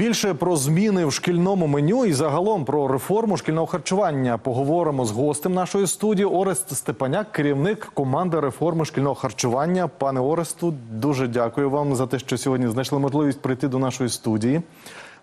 Більше про зміни в шкільному меню і загалом про реформу шкільного харчування поговоримо з гостем нашої студії Орест Степаняк, керівник команди реформи шкільного харчування. Пане Оресту, дуже дякую вам за те, що сьогодні знайшли можливість прийти до нашої студії.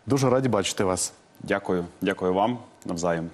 Дуже раді бачити вас. Дякую, дякую вам навзаєм.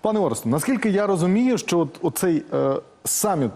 Пане Оресту, наскільки я розумію, що от оцей е, саміт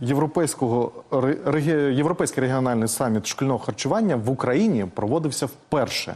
європейського ре- європейський регіональний саміт шкільного харчування в Україні проводився вперше.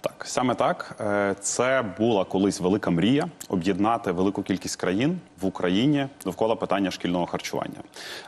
Так, саме так. Е, Це була колись велика мрія об'єднати велику кількість країн в Україні довкола питання шкільного харчування.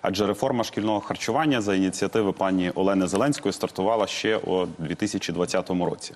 Адже реформа шкільного харчування за ініціативи пані Олени Зеленської стартувала ще у 2020 році.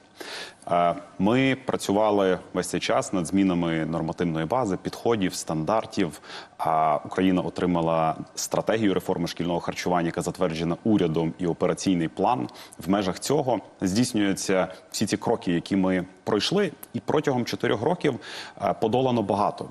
Е, Ми працювали весь цей час над змінами нормативної бази, підходів, стандартів. А Україна отримала стратегію реформи шкільного харчування, яка затверджена урядом, і операційний план. В межах цього здійснюються всі ці кроки, які ми пройшли, і протягом чотирьох років е, подолано багато.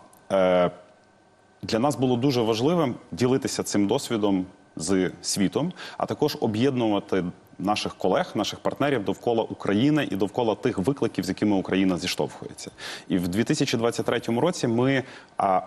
Для нас було дуже важливим ділитися цим досвідом з світом, а також об'єднувати наших колег, наших партнерів довкола України і довкола тих викликів, з якими Україна зіштовхується. І в 2023 році ми а,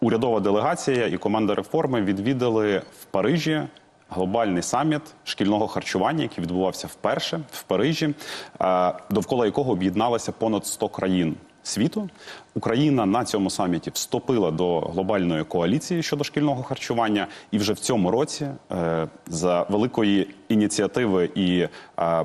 урядова делегація і команда реформи відвідали в Парижі. Глобальний саміт шкільного харчування, який відбувався вперше в Парижі, довкола якого об'єдналося понад 100 країн світу. Україна на цьому саміті вступила до глобальної коаліції щодо шкільного харчування, і вже в цьому році е, за великої ініціативи і е,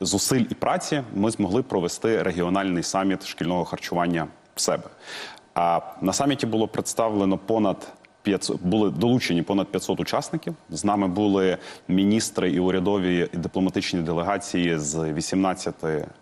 зусиль і праці ми змогли провести регіональний саміт шкільного харчування в себе. А на саміті було представлено понад 500, були долучені понад 500 учасників. З нами були міністри і урядові і дипломатичні делегації з 18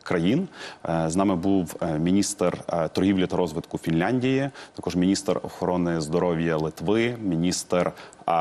країн. Е, З нами був е, міністр е, торгівлі та розвитку Фінляндії, також міністр охорони здоров'я Литви, міністр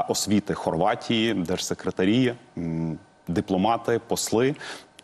освіти Хорватії, держсекретарі, дипломати, посли.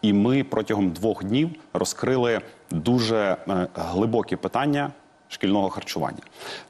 І ми протягом двох днів розкрили дуже глибокі питання шкільного харчування.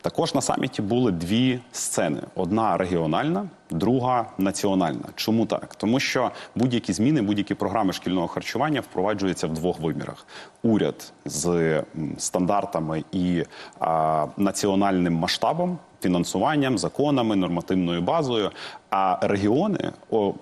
Також на саміті були дві сцени: одна регіональна, друга національна. Чому так? Тому що будь-які зміни, будь-які програми шкільного харчування впроваджуються в двох вимірах: уряд з стандартами і а, національним масштабом. Фінансуванням, законами, нормативною базою, а регіони,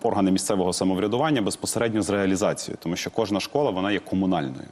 органи місцевого самоврядування безпосередньо з реалізацією, тому що кожна школа вона є комунальною.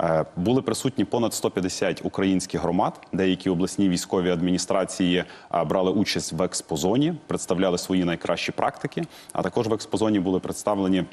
Е, були присутні понад 150 українських громад, деякі обласні військові адміністрації брали участь в експозоні, представляли свої найкращі практики. А також в експозоні були представлені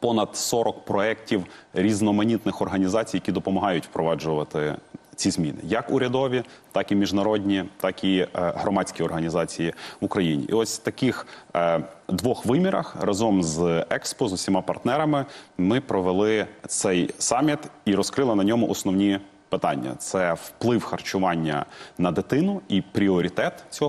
понад 40 проєктів різноманітних організацій, які допомагають впроваджувати ці зміни, як урядові, так і міжнародні, так і е, громадські організації в Україні. І ось в таких е, двох вимірах разом з Експо з усіма партнерами ми провели цей саміт і розкрили на ньому основні. Питання це вплив харчування на дитину і пріоритет цього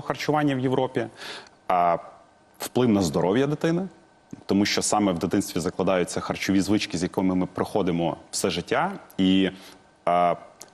харчування в Європі, а вплив на здоров'я дитини, тому що саме в дитинстві закладаються харчові звички, з якими ми проходимо все життя, і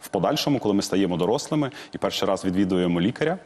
в подальшому, коли ми стаємо дорослими і перший раз відвідуємо лікаря,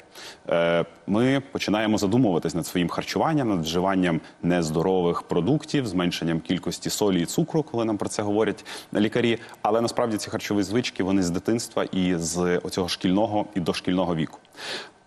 е, ми починаємо задумуватись над своїм харчуванням, над вживанням нездорових продуктів, зменшенням кількості солі і цукру, коли нам про це говорять лікарі. Але насправді ці харчові звички вони з дитинства і з оцього шкільного і дошкільного віку.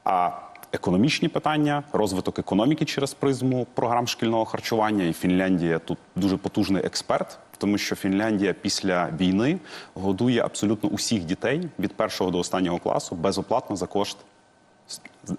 А Економічні питання, розвиток економіки через призму програм шкільного харчування. І Фінляндія тут дуже потужний експерт, тому що Фінляндія після війни годує абсолютно усіх дітей від першого до останнього класу безоплатно за кошт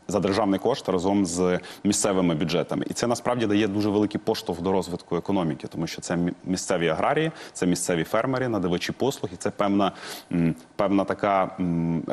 за державний кошт разом з місцевими бюджетами, і це насправді дає дуже великий поштовх до розвитку економіки, тому що це місцеві аграрії, це місцеві фермери, надавачі послуг, і це певна певна така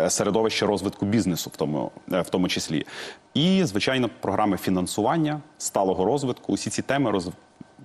середовище розвитку бізнесу, в тому е, в тому числі. І звичайно, програми фінансування, сталого розвитку. Усі ці теми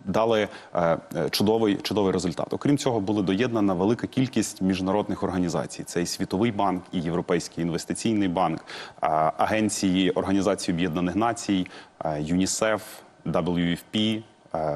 дали е, чудовий чудовий результат. Окрім цього, була доєднана велика кількість міжнародних організацій. Це і Світовий банк, і Європейський інвестиційний банк, е, агенції Організації Об'єднаних Націй, е, ЮНІСЕФ, WFP,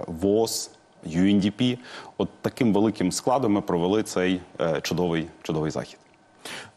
ВОЗ. UNDP. От таким великим складом ми провели цей чудовий чудовий захід.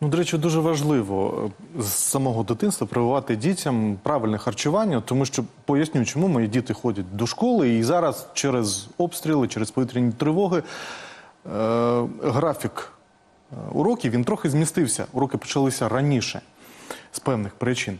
Ну, до речі, дуже важливо е, з самого дитинства прививати дітям правильне харчування, тому що поясню, чому мої діти ходять до школи, і зараз через обстріли, через повітряні тривоги е, графік е, уроків він трохи змістився. Уроки почалися раніше з певних причин.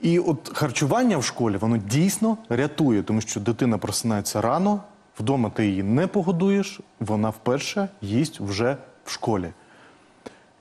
І от харчування в школі воно дійсно рятує, тому що дитина просинається рано, вдома ти її не погодуєш, вона вперше їсть вже в школі.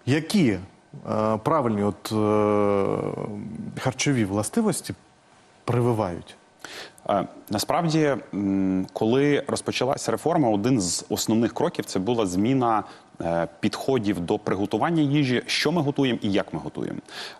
Які е, правильні от, е, харчові властивості прививають? Е, Насправді, коли розпочалася реформа, один з основних кроків це була зміна підходів до приготування їжі, що ми готуємо і як ми готуємо.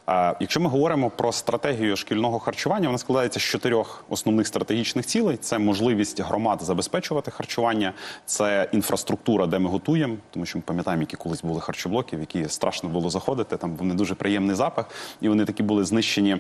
Е, Якщо ми говоримо про стратегію шкільного харчування, вона складається з чотирьох основних стратегічних цілей: це можливість громад забезпечувати харчування, це інфраструктура, де ми готуємо, тому що ми пам'ятаємо, які колись були харчоблоки, в які страшно було заходити. Там не дуже приємний запах, і вони такі були знищені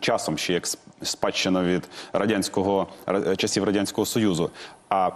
часом, ще як спадщина від радянського ра- часів радянського союзу. А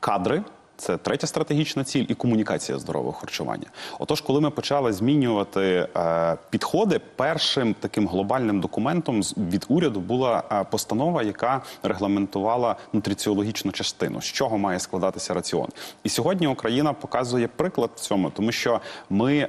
кадри. Це третя стратегічна ціль і комунікація здорового харчування. Отож, коли ми почали змінювати е, підходи, першим таким глобальним документом від уряду була е, постанова, яка регламентувала нутриціологічну частину, з чого має складатися раціон. І сьогодні Україна показує приклад в цьому, тому що ми е,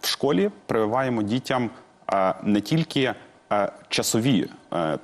в школі прививаємо дітям не тільки часові е,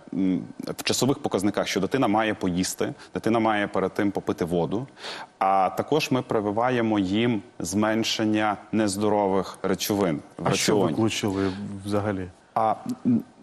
в часових показниках, що дитина має поїсти, дитина має перед тим попити воду. А також ми прививаємо їм зменшення нездорових речовин в А що раціоні. виключили взагалі? А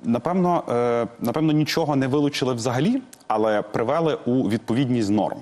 напевно, е, напевно, нічого не вилучили взагалі, але привели у відповідність норм.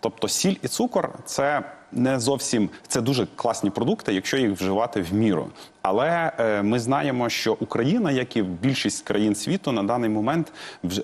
Тобто, сіль і цукор це не зовсім це дуже класні продукти, якщо їх вживати в міру. Але е, ми знаємо, що Україна, як і більшість країн світу, на даний момент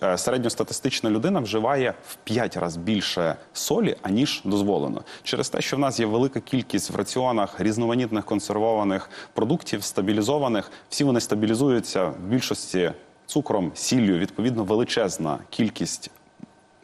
е, середньостатистична людина вживає в 5 разів більше солі, аніж дозволено. Через те, що в нас є велика кількість в раціонах різноманітних консервованих продуктів, стабілізованих, всі вони стабілізуються в більшості цукром, сіллю, відповідно, величезна кількість.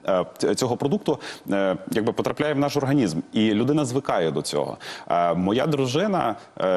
Е, Цього продукту е, якби потрапляє в наш організм, і людина звикає до цього. Е, Моя дружина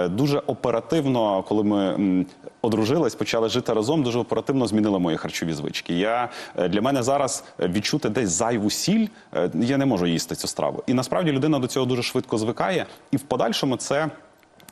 дуже оперативно, коли ми одружились, почали жити разом, дуже оперативно змінила мої харчові звички. Я для мене зараз відчути десь зайву сіль, я не можу їсти цю страву. І насправді людина до цього дуже швидко звикає, і в подальшому це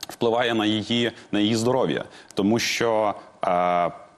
впливає на її, на її здоров'я, тому що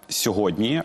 сьогодні.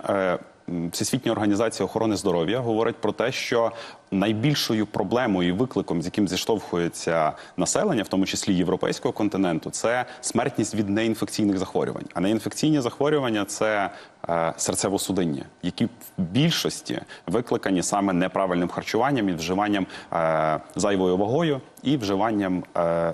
Всесвітня організація охорони здоров'я говорить про те, що найбільшою проблемою і викликом, з яким зіштовхується населення, в тому числі європейського континенту, це смертність від неінфекційних захворювань. А неінфекційні захворювання це е, серцево-судинні, які в більшості викликані саме неправильним харчуванням і вживанням е, зайвою вагою і вживанням е,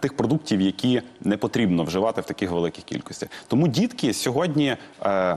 тих продуктів, які не потрібно вживати в таких великих кількостях. Тому дітки сьогодні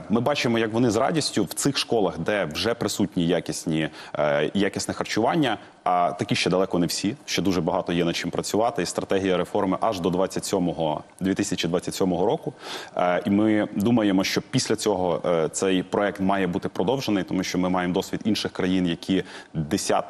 ми бачимо, як вони з радістю в цих школах, де вже присутні якісні е, якісне харчування. А такі ще далеко не всі. Ще дуже багато є над чим працювати. І стратегія реформи аж до 27-го, 2027 року. Е, і ми думаємо, що після цього е, цей проект має бути продовжений, тому що ми маємо досвід інших країн, які 10,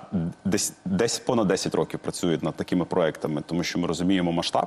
десь, десь понад 10 років працюють над такими проектами, тому що ми розуміємо масштаб.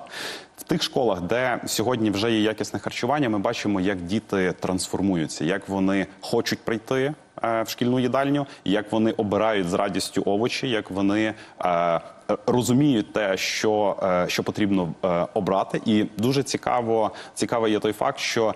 В тих школах, де сьогодні вже є якісне харчування, ми бачимо, як діти трансформуються, як вони хочуть прийти в шкільну їдальню, як вони обирають з радістю овочі, як вони е, розуміють те, що, е, що потрібно е, обрати. І дуже цікаво, цікаво є той факт, що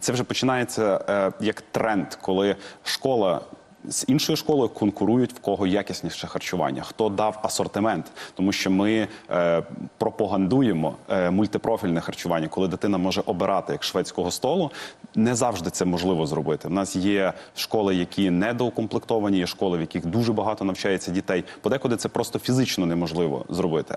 це вже починається е, як тренд, коли школа. З іншою школою конкурують в кого якісніше харчування, хто дав асортимент, тому що ми е, пропагандуємо е, мультипрофільне харчування, коли дитина може обирати як шведського столу. Не завжди це можливо зробити. У нас є школи, які недоукомплектовані, є школи, в яких дуже багато навчається дітей. Подекуди це просто фізично неможливо зробити.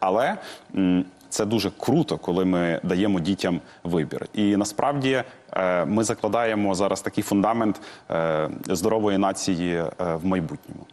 Але м, це дуже круто, коли ми даємо дітям вибір. І насправді е, ми закладаємо зараз такий фундамент е, здорової нації е, в майбутньому.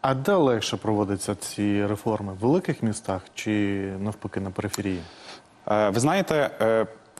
А де легше проводяться ці реформи? В великих містах чи навпаки на периферії? Ви знаєте,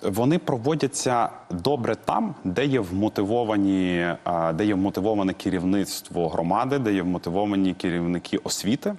вони проводяться добре там, де є вмотивовані, де є вмотивоване керівництво громади, де є вмотивовані керівники освіти.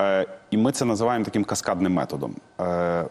Е, І ми це називаємо таким каскадним методом. Е,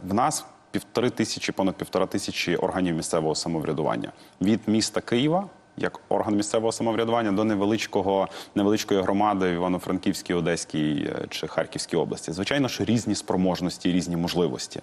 В нас півтори тисячі, понад півтора тисячі органів місцевого самоврядування від міста Києва. як орган місцевого самоврядування до невеличкого невеличкої громади в Івано-Франківській, Одеській е, чи Харківській області. Звичайно, що різні спроможності, різні можливості.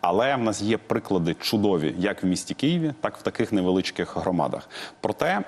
Але в нас є приклади чудові як в місті Києві, так і в таких невеличких громадах. Проте.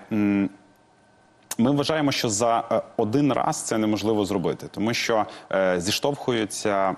Ми вважаємо, що за е, один раз це неможливо зробити, тому що е, зіштовхуються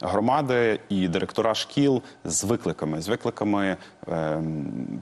громади і директора шкіл з викликами. З викликами е,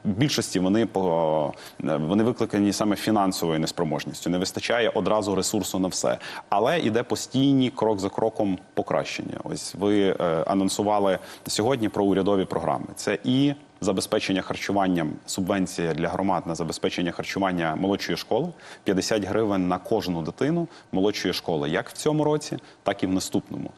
більшості вони по вони викликані саме фінансовою неспроможністю. Не вистачає одразу ресурсу на все, але іде постійні крок за кроком покращення. Ось ви анонсували сьогодні про урядові програми. Це і забезпечення харчуванням, субвенція для громад на забезпечення харчування молодшої школи 50 гривень на кожну дитину молодшої школи, як в цьому році, так і в наступному.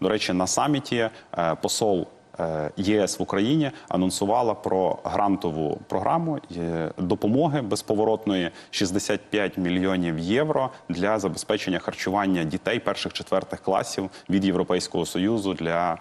До речі, на саміті е, посол. е, ЄС в Україні анонсувала про грантову програму е, допомоги безповоротної 65 мільйонів євро для забезпечення харчування дітей перших четвертих класів від Європейського союзу для,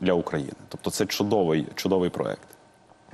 для України. Тобто це чудовий, чудовий проект.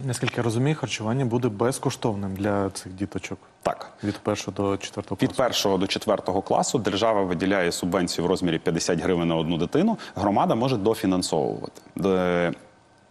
Наскільки я розумію, харчування буде безкоштовним для цих діточок Так. від першого до четвертого Від першого до четвертого класу держава виділяє субвенцію в розмірі 50 гривень на одну дитину. Громада може дофінансовувати.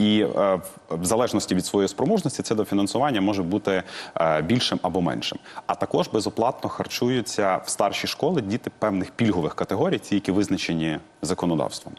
І е, в- в залежності від своєї спроможності це дофінансування може бути е, більшим або меншим. А також безоплатно харчуються в старші школи діти певних пільгових категорій, ті, які визначені законодавством.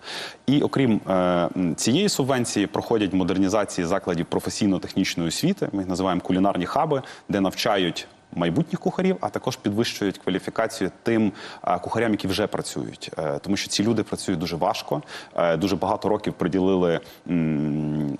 І окрім е, цієї субвенції проходять модернізації закладів професійно-технічної освіти. Ми їх називаємо кулінарні хаби, де навчають майбутніх кухарів, а також підвищують кваліфікацію тим кухарям, які вже працюють, Е, тому що ці люди працюють дуже важко, е, дуже багато років приділили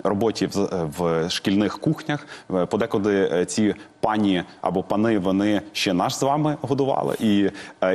роботі в, шкільних кухнях. Е, Подекуди ці пані або пани вони ще наш з вами годували, і,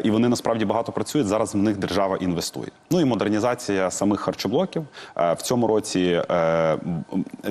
і вони насправді багато працюють. Зараз в них держава інвестує. Ну і модернізація самих харчоблоків в цьому році.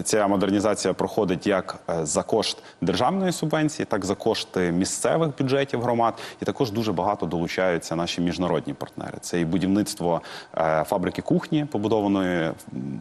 Ця модернізація проходить як за кошт державної субвенції, так і за кошти місцевих бюджетів громад, і також дуже багато долучаються наші міжнародні партнери. Це і будівництво е, фабрики кухні, побудованої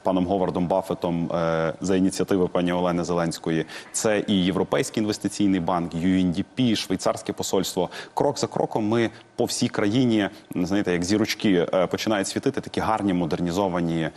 паном Говардом Баффетом е, за ініціативи пані Олени Зеленської. Це і Європейський інвестиційний банк, UNDP, швейцарське посольство. Крок за кроком ми по всій країні, знаєте, як зірочки е, починають світити такі гарні модернізовані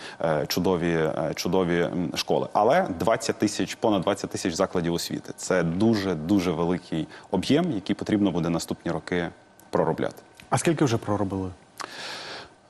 чудові, чудові школи. Але 20 тисяч, понад 20 тисяч закладів освіти. Це дуже дуже великий об'єм, який потрібно буде наступні роки проробляти. А скільки вже проробили?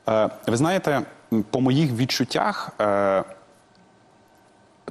Е, Ви знаєте, по моїх відчуттях. е,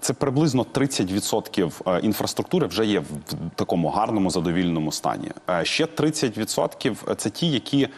Це приблизно 30% е, інфраструктури вже є в такому гарному задовільному стані. Ще 30% – це ті, які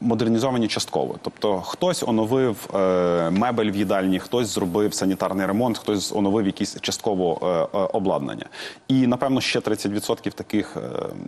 модернізовані частково. Тобто хтось оновив е, мебель в їдальні, хтось зробив санітарний ремонт, хтось оновив якісь частково е, е, обладнання. І напевно ще 30% таких, е,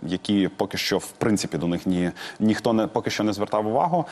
які поки що в принципі до них ні, ніхто не поки що не звертав увагу.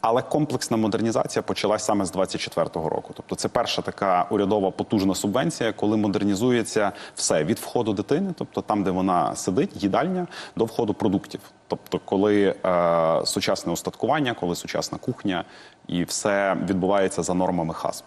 Але комплексна модернізація почалась саме з 24-го року. Тобто, це перша така урядова потужна субвенція, коли модернізується все від входу дитини, тобто там, де вона сидить, їдальня, до входу продуктів. Тобто, коли е, сучасне устаткування, коли сучасна кухня, і все відбувається за нормами ХАСП.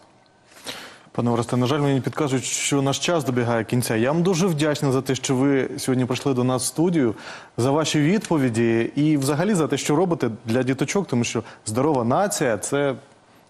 Пане Оресте, на жаль, мені підкажуть, що наш час добігає кінця. Я вам дуже вдячний за те, що ви сьогодні прийшли до нас в студію, за ваші відповіді і взагалі за те, що робите для діточок, тому що здорова нація це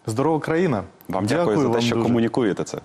здорова країна. Вам дякую, за те, вам що дуже. комунікуєте це.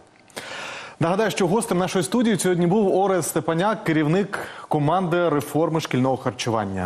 Нагадаю, що гостем нашої студії сьогодні був Орест Степаняк, керівник команди реформи шкільного харчування.